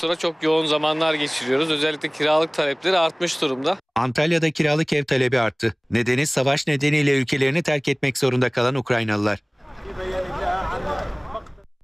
sonra çok yoğun zamanlar geçiriyoruz. Özellikle kiralık talepleri artmış durumda. Antalya'da kiralık ev talebi arttı. Nedeni savaş nedeniyle ülkelerini terk etmek zorunda kalan Ukraynalılar.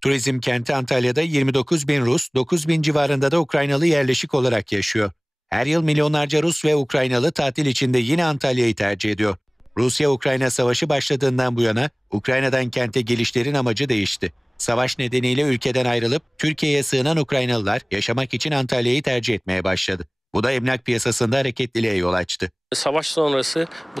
Turizm kenti Antalya'da 29 bin Rus, 9 bin civarında da Ukraynalı yerleşik olarak yaşıyor. Her yıl milyonlarca Rus ve Ukraynalı tatil içinde yine Antalya'yı tercih ediyor. Rusya-Ukrayna savaşı başladığından bu yana Ukrayna'dan kente gelişlerin amacı değişti. Savaş nedeniyle ülkeden ayrılıp Türkiye'ye sığınan Ukraynalılar yaşamak için Antalya'yı tercih etmeye başladı. Bu da emlak piyasasında hareketliliğe yol açtı. Savaş sonrası bu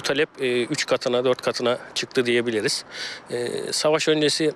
talep 3 katına 4 katına çıktı diyebiliriz. E, Savaş öncesi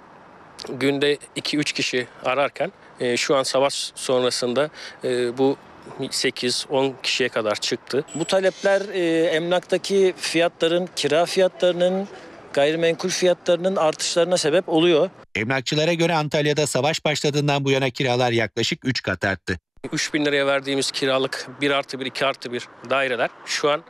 günde 2-3 kişi ararken e, şu an savaş sonrasında e, bu 8-10 kişiye kadar çıktı. Bu talepler e, emlaktaki fiyatların, kira fiyatlarının, gayrimenkul fiyatlarının artışlarına sebep oluyor. Emlakçılara göre Antalya'da savaş başladığından bu yana kiralar yaklaşık 3 kat arttı. 3 bin liraya verdiğimiz kiralık 1 artı 1, 2 artı 1 daireler şu an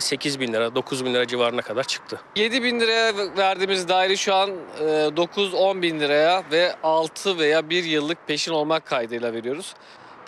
8 bin lira, 9 bin lira civarına kadar çıktı. 7 bin liraya verdiğimiz daire şu an e, 9-10 bin liraya ve 6 veya 1 yıllık peşin olmak kaydıyla veriyoruz.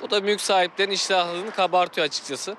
Bu da mülk sahiplerinin iştahını kabartıyor açıkçası.